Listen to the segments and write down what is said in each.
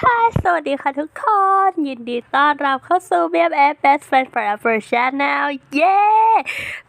ฮายสวัสดีค่ะทุกคน ยินดีต้อนรับเข้าสู่ BFF Best Friend Forever Channel เย้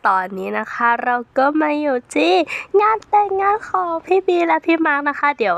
ตอนนี้นะคะเราก็มาอยู่ที่งานแต่งงานของพี่บีและพี่มาร์กนะคะ เดี๋ยว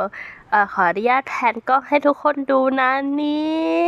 อขออนุญาตแผนกล้องให้ทุกคนดูนะนี่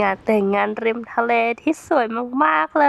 งานแต่งงานริมทะเลที่สวยมาก ๆ เล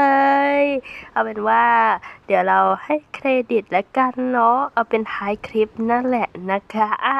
ย เอาเป็นว่า เดี๋ยวเราให้เครดิตและกันเนาะเอาเป็นท้ายคลิปนั่นแหละนะคะอะ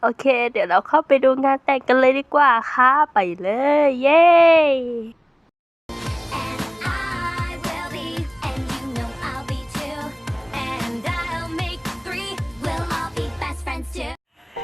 โอเค เดี๋ยวเราเข้าไปดูงานแต่งกันเลยดีกว่าค่ะ ไปเลย เย้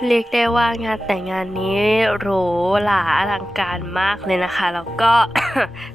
เรียกได้ว่างานแต่งงานนี้หรูหราอลังการมากเลยนะคะ แล้วก็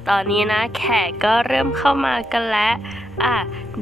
ตอนนี้นะแขกก็เริ่มเข้ามากันแล้วอะ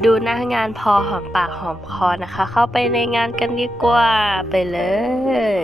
ดูหน้างานพอหอมปากหอมคอนะคะ เข้าไปในงานกันดีกว่าไปเล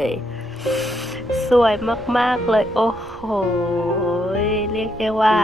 ย สวยมากๆเลย โอ้โห เรียกได้ว่า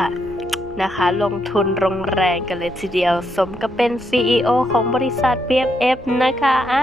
นะคะ ลงทุนลงแรงกันเลยทีเดียว สมกับเป็น CEO ของบริษัท BFF นะคะอะ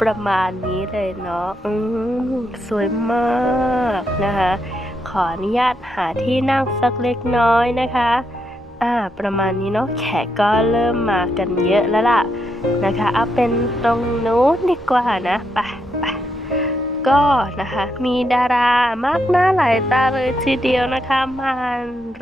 ประมาณนี้เลยเนาะอืมสวยมากนะคะ ขออนุญาตหาที่นั่งสักเล็กน้อยนะคะอ่าประมาณนี้เนาะแขกก็เริ่มมากันเยอะแล้วล่ะนะคะ เอาเป็นตรงนู้นดีกว่านะไปไป ก็นะคะมีดารามากหน้าหลายตาเลยทีเดียวนะคะมา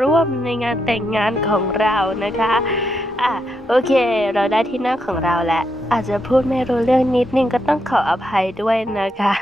ร่วมในงานแต่งงานของเรานะคะอะโอเค เราได้ที่นั่งของเราแล้วอาจจะพูดไม่รู้เรื่องนิดนึงก็ต้องขออภัยด้วยนะคะ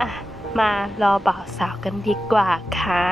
อะมารอบ่าวสาวกันดีกว่าค่ะ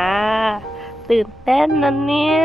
ตื่นเต้นนะเนี่ย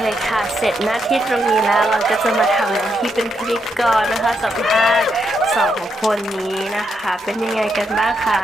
าโอเคค่ะเสร็จหน้าที่ตรงนี้แล้วเราก็จะมาทำหน้าที่เป็นพิธีกรนะคะสัมภาษณ์สองคนนี้นะคะ เป็นยังไงกันบ้างคะ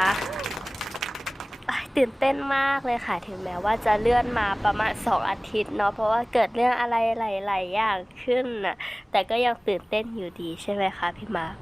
อ้ายตื่นเต้นมากเลยค่ะ ถึงแม้ว่าจะเลื่อนมาประมาณ 2 อาทิตย์เนาะเพราะว่าเกิดเรื่องอะไรหลายๆอย่างขึ้นน่ะแต่ก็ยังตื่นเต้นอยู่ดีใช่ไหมคะพี่มาร์ค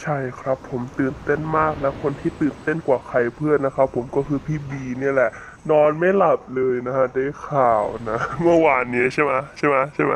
ใช่ครับผมตื่นเต้นมากและคนที่ตื่นเต้นกว่าใครเพื่อนนะครับผมก็คือพี่บีเนี่ยแหละ นอนไม่หลับเลยนะฮะได้ข่าวนะ เมื่อวานนี้ใช่ไหมใช่ไหมใช่ไหม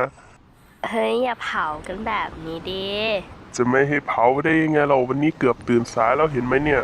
เฮ้ย อย่าเผากันแบบนี้ดิจะไม่ให้เผาได้ยังไงเราวันนี้เกือบตื่นสายแล้วเห็นไหมเนี่ย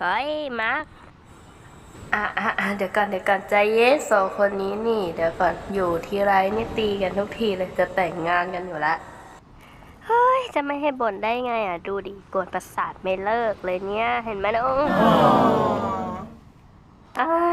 เฮ้ยมาร์คอะอะอะเดี๋ยวก่อนเดี๋ยวก่อนใจเย็นสองคนนี้นี่ เดี๋ยวก่อนอยู่ที่ไรนี่ตีกันทุกทีเลยจะแต่งงานกันอยู่แล้วเฮ้ยจะไม่ให้บ่นได้ไงอะ ดูดิกวนประสาทไม่เลิกเลยเนี่ย เห็นไหมนะโอ้โหอ้า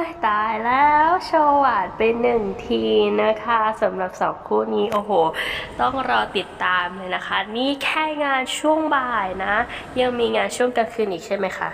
ยตายแล้วโชว์หวานไปหนึ่งทีนะคะสำหรับสองคู่นี้โอ้โห ต้องรอติดตามเลยนะคะ นี่แค่งานช่วงบ่ายนะ ยังมีงานช่วงกลางคืนอีกใช่ไหมคะ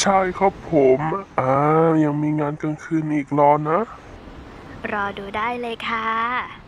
ใช่ครับผมอ่ายังมีงานกลางคืนอีกรอนะ รอดูได้เลยค่ะ